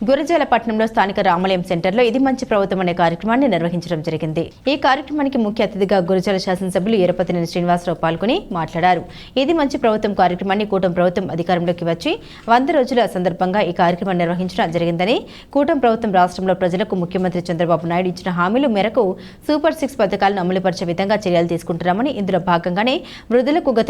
గురజాలపట్నంలో స్థానిక రామలయం సెంటర్లో ఇది మంచి ప్రభుత్వం అనే కార్యక్రమాన్ని నిర్వహించడం జరిగింది. ఈ కార్యక్రమానికి ముఖ్య అతిథిగా గురజాల శాసనసభ్యులు ఈరపతినేని శ్రీనివాసరావు పాల్గొని మాట్లాడారు. ఇది మంచి ప్రభుత్వం కార్యక్రమాన్ని కూటమి ప్రభుత్వం అధికారంలోకి వచ్చి వంద రోజుల సందర్భంగా ఈ కార్యక్రమం నిర్వహించడం జరిగిందని కూటమి ప్రభుత్వం రాష్ట్రంలో ప్రజలకు ముఖ్యమంత్రి చంద్రబాబు నాయుడు ఇచ్చిన హామీల మేరకు సూపర్ సిక్స్ పథకాలను అమలుపరిచే విధంగా చర్యలు తీసుకుంటున్నామని ఇందులో భాగంగానే వృద్ధులకు గత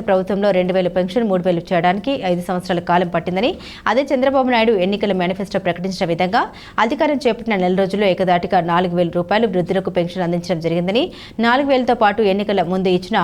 ప్రభుత్వంలో రెండు వేల పెన్షన్ మూడు వేలు చేయడానికి ఐదు సంవత్సరాల కాలం పట్టిందని అదే చంద్రబాబు నాయుడు ఎన్నికల మేనిఫెస్టో ప్రకటించిన విధంగా అధికారం చేపట్టిన నెల రోజుల్లో ఏకదాటిగా నాలుగు వేల రూపాయలు వృద్ధులకు పెన్షన్ అందించడం జరిగిందని నాలుగు వేలతో పాటు ఎన్నికల ముందు ఇచ్చిన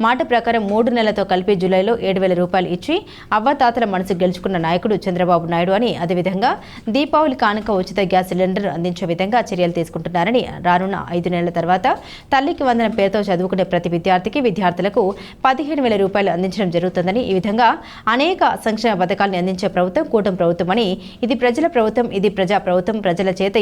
మాట ప్రకారం మూడు నెలలతో కలిపి జూలైలో ఏడు వేల రూపాయలు ఇచ్చి అవ్వాతాతల మనసు గెలుచుకున్న నాయకుడు చంద్రబాబు నాయుడు అని అదేవిధంగా దీపావళి కానుక ఉచిత గ్యాస్ సిలిండర్ అందించే విధంగా చర్యలు తీసుకుంటున్నారని రానున్న ఐదు నెలల తర్వాత తల్లికి వందనం పేరుతో చదువుకునే ప్రతి విద్యార్థికి విద్యార్థులకు పదిహేను వేల రూపాయలు అందించడం జరుగుతుందని ఈ విధంగా అనేక సంక్షేమ పథకాలను అందించే ప్రభుత్వం కూటమి ప్రభుత్వం అని ఇది ప్రజల ప్రభుత్వం ఇది ప్రజా ప్రభుత్వం ప్రజల చేత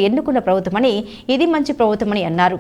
ఎన్నుకున్న ప్రభుత్వమని ఇది మంచి ప్రభుత్వమని అన్నారు.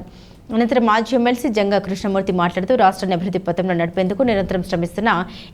అనంతరం మాజీ ఎమ్మెల్సీ జంగా కృష్ణమూర్తి మాట్లాడుతూ రాష్ట్రాన్ని అభివృద్ధి పథంలో నడిపేందుకు నిరంతరం శ్రమిస్తున్న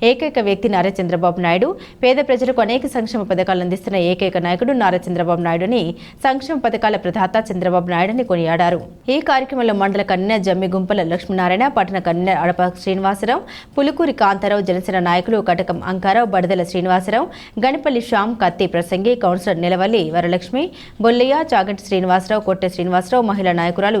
ఏకైక వ్యక్తి నారా చంద్రబాబు నాయుడు. పేద ప్రజలకు అనేక సంక్షేమ పథకాలు అందిస్తున్న ఏకైక నాయకుడు నారా చంద్రబాబు నాయుడుని సంక్షేమ పథకాల ప్రదాత చంద్రబాబు నాయుడుని కొనియాడారు. ఈ కార్యక్రమంలో మండల కన్య జమ్మిగుంపల లక్ష్మీనారాయణ పట్టణ కన్య అడప శ్రీనివాసరావు పులుకూరి కాంతారావు జనసేన నాయకులు కటకం అంకారావు బడదల శ్రీనివాసరావు గణపల్లి శ్యామ్ కత్తి ప్రసంగి కౌన్సిలర్ నిలవల్లి వరలక్ష్మి బొల్లయ్య చాగంటి శ్రీనివాసరావు కొట్టె శ్రీనివాసరావు మహిళా నాయకురాలు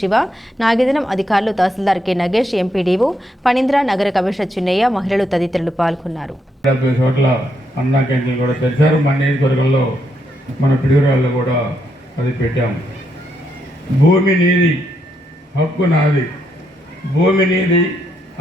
శివ నాగేదనం అధికారులు తహసీల్దార్ కె. నగేష్ ఎంపీడీఓ పనింద్ర నగర కమిషనర్ చిన్నయ్య మహిళలు తదితరులు పాల్గొన్నారు. డెబ్బై చోట్ల అన్నా క్యాంటీన్లు కూడా తెచ్చారు మన నియోజకవర్గంలో మన పిడుగురాల్లో కూడా అది పెట్టాం. భూమి నీది హక్కు నాది. భూమి నీది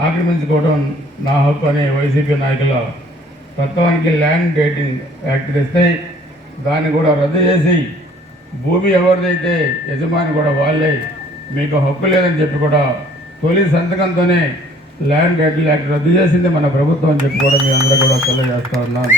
ఆక్రమించుకోవడం నా హక్కు అనే వైసీపీ నాయకుల తత్వానికి ల్యాండ్ డేటింగ్ యాక్ట్ తెస్తే దాన్ని కూడా రద్దు చేసి భూమి ఎవరిదైతే యజమాని కూడా వాళ్ళే మీకు హక్కు లేదని చెప్పి కూడా తొలి సంతకంతోనే ల్యాండ్ టైటిల్ యాక్ట్ రద్దు చేసింది మన ప్రభుత్వం అని చెప్పి కూడా మీ అందరూ కూడా తెలియజేస్తా ఉన్నాను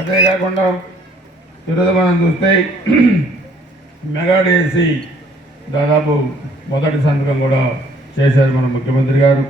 అదేకాకుండా ఈరోజు మనం చూస్తే మెగా దాదాపు మొదటి సంతకం కూడా చేశారు మన ముఖ్యమంత్రి గారు.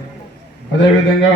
అదేవిధంగా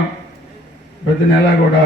ప్రతి నెల కూడా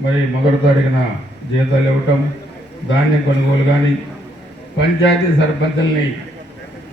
మరి మొదటి తారీఖున జీతాలు ఇవ్వటం ధాన్యం కొనుగోలు కానీ పంచాయతీ సర్పంచుల్ని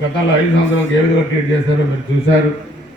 గతంలో ఐదు సంవత్సరాలకు ఏ విధంగా ట్రీట్ చేశారో మీరు చూశారు.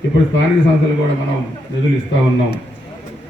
ఇప్పుడు స్థానిక సంస్థలు కూడా మనం నిధులు ఇస్తూ ఉన్నాం.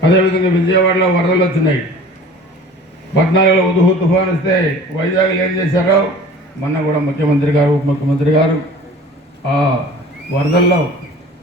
అదేవిధంగా విజయవాడలో వరదలు వచ్చినాయి. పద్నాలుగులో ఉదుహు తుఫాన్ వస్తే వైజాగ్లో ఏం చేశారో? మొన్న కూడా ముఖ్యమంత్రి గారు ఉప ముఖ్యమంత్రి గారు ఆ వరదల్లో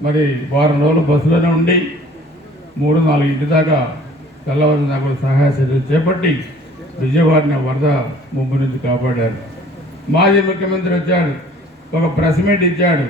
మరి వారం రోజులు బస్సులోనే ఉండి మూడు నాలుగు ఇంటి దాకా తెల్లవారు దాకా సహాయ చర్యలు చేపట్టి విజయవాడని వరద ముంపు నుంచి కాపాడారు. మాజీ ముఖ్యమంత్రి వచ్చాడు ఒక ప్రెస్ మీట్ ఇచ్చాడు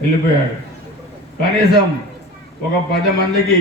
వెళ్ళిపోయాడు. కనీసం ఒక పది మందికి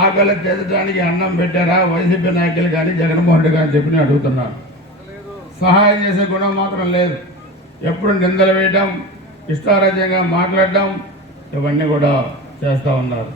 ఆకలి తెచ్చడానికి అన్నం పెట్టారా? వైసీపీ నాయకులు కానీ జగన్మోహన్ రెడ్డి కానీ చెప్పి నేను అడుగుతున్నాను. సహాయం చేసే గుణం మాత్రం లేదు. ఎప్పుడు నిందలు వేయటం ఇష్టారాజ్యంగా మాట్లాడటం ఇవన్నీ కూడా చేస్తూ ఉన్నారు.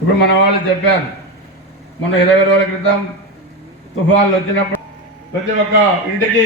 ఇప్పుడు మన వాళ్ళు చెప్పారు మొన్న ఇరవై రోజుల క్రితం తుఫాన్లు వచ్చినప్పుడు ప్రతి ఒక్క ఇంటికి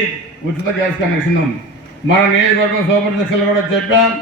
ఉచిత గ్యాస్ కనెక్షన్ మన నియోజకవర్గం సూపర్ శిక్షలు కూడా చెప్పాం.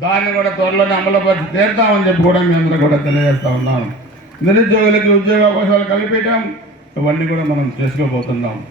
దాన్ని కూడా త్వరలోనే అమలుపరిచి తీరుతామని చెప్పి కూడా మీ అందరూ కూడా తెలియజేస్తా ఉన్నాం. నిరుద్యోగులకి ఉద్యోగ అవకాశాలు కల్పించడం ఇవన్నీ కూడా మనం చేసుకోబోతున్నాం.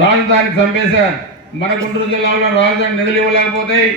రాజధాని చంపేశారు. మన గుంటూరు జిల్లాలో రాజధాని నిధులు ఇవ్వలేకపోతే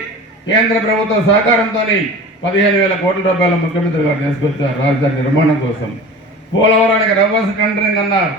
కేంద్ర ప్రభుత్వ సహకారంతో పదిహేను వేల కోట్ల రూపాయల ముఖ్యమంత్రి గారు తీసుకొచ్చారు రాజధాని నిర్మాణం కోసం. పోలవరానికి రవర్స్ కంటరింగ్ అన్నారు.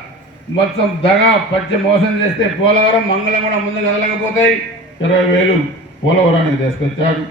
మొత్తం దగ పచ్చి మోసం చేస్తే పోలవరం మంగళం కూడా ముందు కదలకపోతే ఇరవై వేలు పోలవరానికి తీసుకొచ్చారు.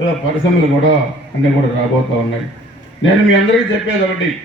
ఇలా పరిశ్రమలు కూడా అన్నీ కూడా రాబోతూ ఉన్నాయి. నేను మీ అందరికీ చెప్పేది ఒకటి.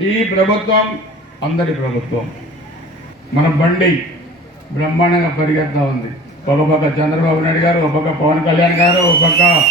ఈ ప్రభుత్వం అందరి ప్రభుత్వం. మన బండి బ్రహ్మాండంగా పరిగెత్తా ఉంది. ఒక పక్క చంద్రబాబు నాయుడు గారు ఒక పక్క పవన్ కళ్యాణ్ గారు ఒక పక్క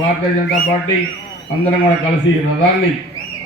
భారతీయ జనతా పార్టీ అందరం కూడా కలిసి ఈ రథాన్ని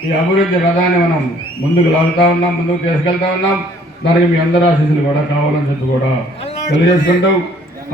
ఈ అభివృద్ధి రథాన్ని మనం ముందుకు లాగుతా ఉన్నాం ముందుకు తీసుకెళ్తా ఉన్నాం. దానికి మీ అందరి ఆశీస్సులు కూడా కావాలని చెప్పి కూడా తెలియజేసుకుంటూ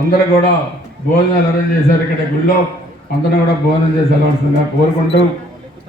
అందరూ కూడా భోజనాలు అరేంజ్ చేశారు ఇక్కడ గుళ్ళో. అందరం కూడా భోజనం చేసి వెళ్ళవలసిందిగా కోరుకుంటూ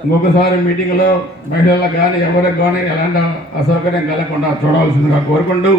ఇంకొకసారి మీటింగ్లో మహిళలకు కానీ ఎవరికి కానీ ఎలాంటి అసౌకర్యం కలగకుండా చూడవలసిందిగా కోరుకుంటూ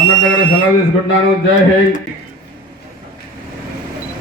అందరి దగ్గర సెలవు తీసుకుంటున్నాను. జై హింద్.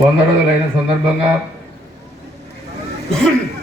వంద రోజులైన సందర్భంగా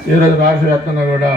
ఈరోజు రాష్ట్ర వ్యాప్తంగా కూడా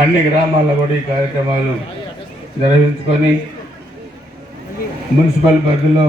అన్ని గ్రామాల్లో కూడా ఈ కార్యక్రమాలు నిర్వహించుకొని మున్సిపల్ పరిధిలో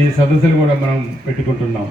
ఈ సదస్సులు కూడా మనం పెట్టుకుంటున్నాం.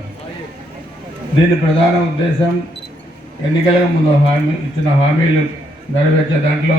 దీని ప్రధాన ఉద్దేశం ఎన్నికలకు ముందు హామీ ఇచ్చిన హామీలు నెరవేర్చే దాంట్లో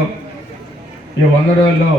ఈ వంద రోజుల్లో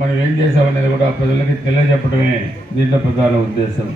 మనం ఏం చేసామనేది కూడా ప్రజలకి తెలియజెప్పడమే దీంట్లో ప్రధాన ఉద్దేశం.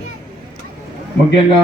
ముఖ్యంగా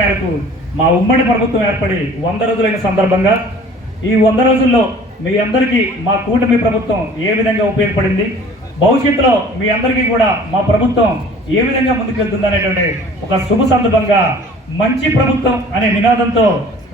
మేరకు మా ఉమ్మడి ప్రభుత్వం ఏర్పడి వంద రోజులైన సందర్భంగా ఈ వంద రోజుల్లో మీ అందరికీ మా కూటమి ప్రభుత్వం ఏ విధంగా ఉపయోగపడింది భవిష్యత్తులో మీ అందరికీ కూడా మా ప్రభుత్వం ఏ విధంగా ముందుకెళ్తుంది అనేటువంటి ఒక శుభ సందర్భంగా మంచి ప్రభుత్వం అనే నినాదంతో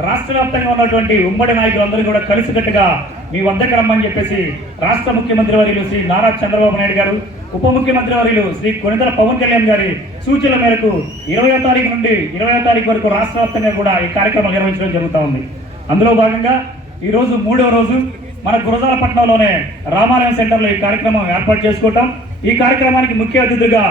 రాష్ట్ర వ్యాప్తంగా ఉన్నటువంటి ఉమ్మడి నాయకులందరూ కూడా కలిసికట్టుగా మీ వద్దకు రమ్మని చెప్పేసి రాష్ట్ర ముఖ్యమంత్రి వర్యులు శ్రీ నారా చంద్రబాబు నాయుడు గారు ఉప ముఖ్యమంత్రి వర్యులు శ్రీ కొనిదల పవన్ కళ్యాణ్ గారి సూచనల మేరకు ఇరవయో తారీఖు నుండి ఇరవయో తారీఖు వరకు రాష్ట్ర వ్యాప్తంగా కూడా ఈ కార్యక్రమం నిర్వహించడం జరుగుతూ ఉంది. అందులో భాగంగా ఈరోజు మూడో రోజు మన గురజాలపట్నంలోనే రామాలయం సెంటర్లో ఈ కార్యక్రమం ఏర్పాటు చేసుకోవటం ఈ కార్యక్రమానికి ముఖ్య అతిథిగా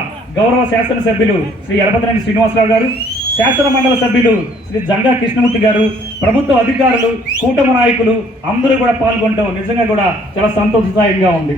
గౌరవ శాసనసభ్యులు శ్రీ ఎడపతినేని శ్రీనివాసరావు గారు శాసన మండలి సభ్యులు శ్రీ జంగా కృష్ణమూర్తి గారు ప్రభుత్వ అధికారులు కూటమి నాయకులు అందరూ కూడా పాల్గొనడం నిజంగా కూడా చాలా సంతోషదాయంగా ఉంది.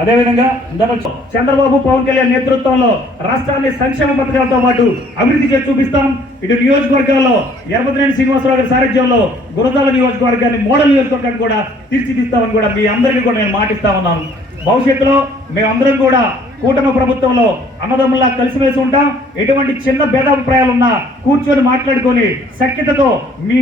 అదేవిధంగా ఇందాక చంద్రబాబు పవన్ కళ్యాణ్ నేతృత్వంలో రాష్ట్రాన్ని సంక్షేమ పథకాలతో పాటు అభివృద్ధి చేసి చూపిస్తాం. ఇటు నియోజకవర్గాల్లో ఎర్మతినేని శ్రీనివాసరావు గారి సారథ్యంలో గురజాల నియోజకవర్గాన్ని మోడల్ నియోజకవర్గాన్ని కూడా తీర్చిదిస్తామని కూడా మీ అందరికీ కూడా నేను మాటిస్తా ఉన్నాను. భవిష్యత్తులో మేమందరం కూడా కూటమి ప్రభుత్వంలో అన్నదమ్ముల్లా కలిసిమెలిసి ఉంటాం. ఎటువంటి చిన్న భేదాభిప్రాయాలు ఉన్నా కూర్చొని మాట్లాడుకొని సఖ్యతతో మీ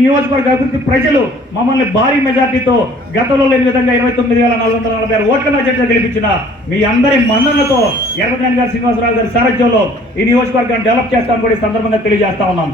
నియోజకవర్గ అభివృద్ధి ప్రజలు మమ్మల్ని భారీ మెజార్టీతో గతంలో లేని విధంగా ఇరవై తొమ్మిది వేల నాలుగు వందల నలభై ఆరు ఓట్ల మెజార్టీతో గెలిపించిన మీ అందరి మన్ననతో ఎర్రజాన్ గారి శ్రీనివాసరావు గారి సారథ్యంలో ఈ నియోజకవర్గాన్ని డెవలప్ చేస్తామని కూడా సందర్భంగా తెలియజేస్తా ఉన్నాం.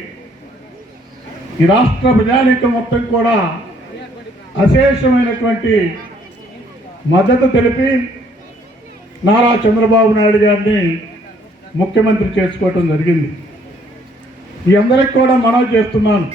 ఈ రాష్ట్ర ప్రజానీకం మొత్తం కూడా అశేషమైనటువంటి మద్దతు తెలిపి నారా చంద్రబాబు నాయుడు గారిని ముఖ్యమంత్రి చేసుకోవటం జరిగింది. ఈ అందరికి కూడా మనవి చేస్తున్నాను.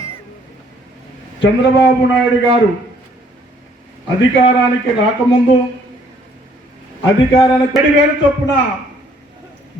చంద్రబాబు నాయుడు గారు అధికారానికి రాకముందు అధికారానికి పది వేల చొప్పున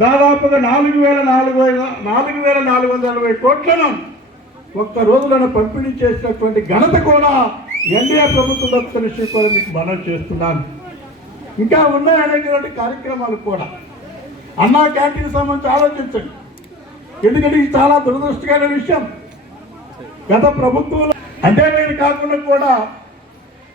దాదాపుగా నాలుగు వేల నాలుగు వేల నాలుగు వేల నాలుగు వందల అరవై కోట్లను ఒక్క రోజులను పంపిణీ చేసినటువంటి ఘనత కూడా ఎన్డీఏ ప్రభుత్వం దక్కుతున్న విషయం కూడా మీకు మనం చేస్తున్నాను. ఇంకా ఉన్నాయి అనేటువంటి కార్యక్రమాలు కూడా. అన్నా క్యాంటీన్ సంబంధించి ఆలోచించండి. ఎందుకంటే ఇది చాలా దురదృష్టకరమైన విషయం. గత ప్రభుత్వంలో అంటే నేను కాకుండా కూడా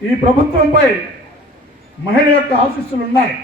ఈ ప్రభుత్వంపై మహిళ యొక్క ఆశీస్సులు ఉన్నాయి.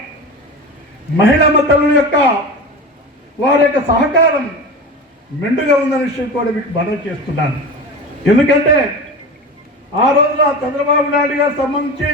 మహిళా మద్దతుల యొక్క వారి యొక్క సహకారం మెండుగా ఉందనే విషయం కూడా మీకు మనవి చేస్తున్నాను. ఎందుకంటే ఆ రోజున చంద్రబాబు నాయుడు గారు సంబంధించి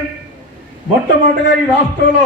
మొట్టమొదటిగా ఈ రాష్ట్రంలో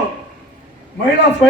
మహిళా స్వయం